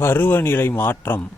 பருவநிலை மாற்றம்.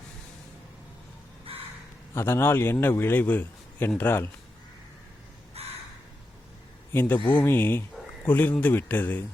அதனால் என்ன விளைவு என்றால் இந்த பூமி குளிர்ந்து விட்டது.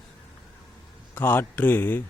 காற்று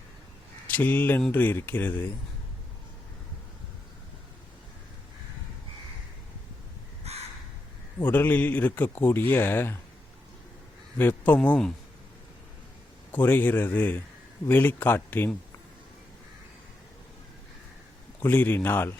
சில்லென்று இருக்கிறது. உடலில் இருக்கக்கூடிய வெப்பமும் குறைகிறது. வெளிக்காற்றின் குளிரினால்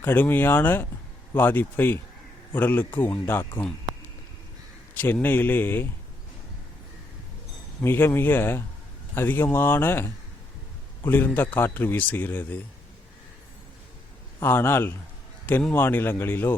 கடுமையான பாதிப்பை உடலுக்கு உண்டாக்கும். சென்னையிலே மிக மிக அதிகமான குளிர்ந்த காற்று வீசுகிறது. ஆனால் தென் மாநிலங்களிலோ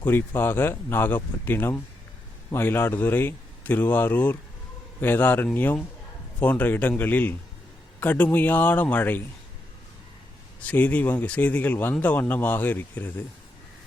குறிப்பாக நாகப்பட்டினம் மயிலாடுதுறை திருவாரூர் வேதாரண்யம் போன்ற இடங்களில் கடுமையான மழை. செய்தி வங்கு செய்திகள் வந்த வண்ணமாக இருக்கிறது.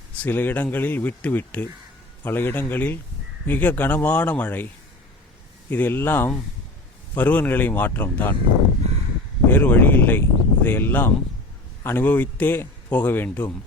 சில இடங்களில் விட்டுவிட்டு பல இடங்களில் மிக கனமான மழை. இதெல்லாம் பருவநிலை மாற்றம்தான். வேறு வழி இல்லை. இதையெல்லாம் அனுபவித்தே போக வேண்டும்.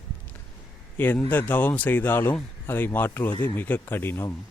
எந்த தவம் செய்தாலும் அதை மாற்றுவது மிக கடினம்.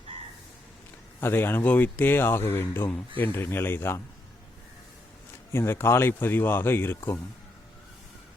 அதை அனுபவித்தே ஆக வேண்டும் என்ற நிலைதான். இந்த காலை பதிவாக இருக்கும்.